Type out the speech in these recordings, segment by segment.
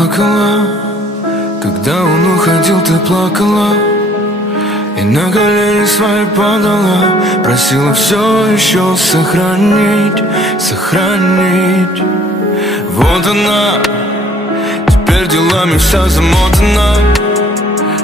плакала. Когда он уходил, ты плакала. И на колени свои падала. Просила все еще сохранить, сохранить. Вот она. Теперь делами вся замотана.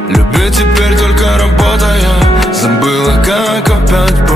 Любить теперь только работая. Забыла, как опять